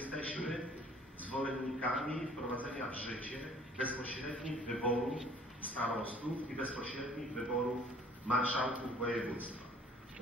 jesteśmy zwolennikami wprowadzenia w życie bezpośrednich wyborów starostów i bezpośrednich wyborów marszałków województwa.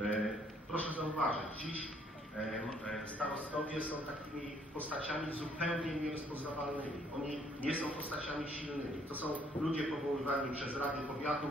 E, Proszę zauważyć, dziś e, e, starostowie są takimi postaciami zupełnie nierozpoznawalnymi. Oni nie są postaciami silnymi. To są ludzie powoływani przez Rady Powiatów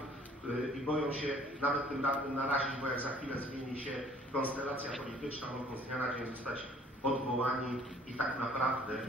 i boją się nawet tym radnym narazić, bo jak za chwilę zmieni się konstelacja polityczna, mogą z dnia na dzień zostać odwołani i tak naprawdę e,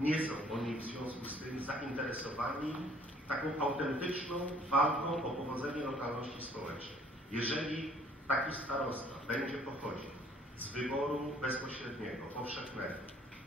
nie są oni w związku z tym zainteresowani taką autentyczną walką o powodzenie lokalności społecznej. Jeżeli taki starosta będzie pochodził z wyboru bezpośredniego, powszechnego,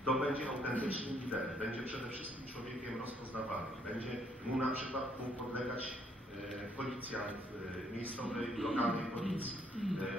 to będzie autentycznym liderem, będzie przede wszystkim człowiekiem rozpoznawalnym, będzie mu na przykład mógł podlegać e, policjant e, miejscowej, lokalnej policji,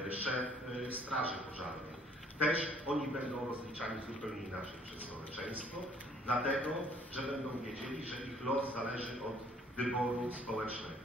e, szef straży pożarnej. Też oni będą rozliczani zupełnie inaczej przez społeczeństwo, dlatego, że będą wiedzieli, że ich los zależy od wyboru społecznego.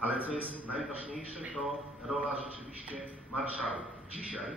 Ale co jest najważniejsze, to rola rzeczywiście marszałków. Dzisiaj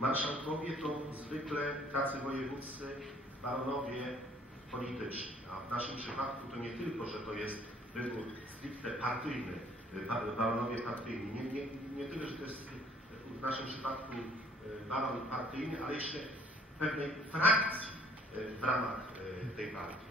marszałkowie to zwykle tacy wojewódzcy baronowie polityczni, a w naszym przypadku to nie tylko, że to jest wybór stricte partyjny, ba- baronowie partyjni, nie, nie, nie tyle, że to jest naszym przypadku e, baron partyjny, ale jeszcze pewnej frakcji e, w ramach e, tej partii.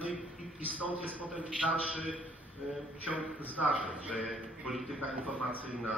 No i, i- stąd jest potem dalszy ciąg zdarzeń, że polityka informacyjna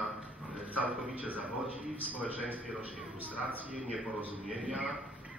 całkowicie zawodzi, w społeczeństwie rośnie frustracje, nieporozumienia,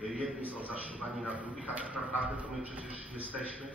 jedni są zaszczywani na drugich, a tak naprawdę to my przecież jesteśmy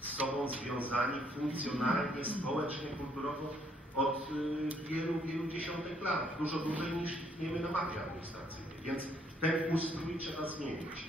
z sobą związani funkcjonalnie, społecznie, kulturowo od y, wielu, wielu dziesiątek lat, dużo dłużej niż istniejemy na mapie administracyjnej. Więc ten ustrój trzeba zmienić.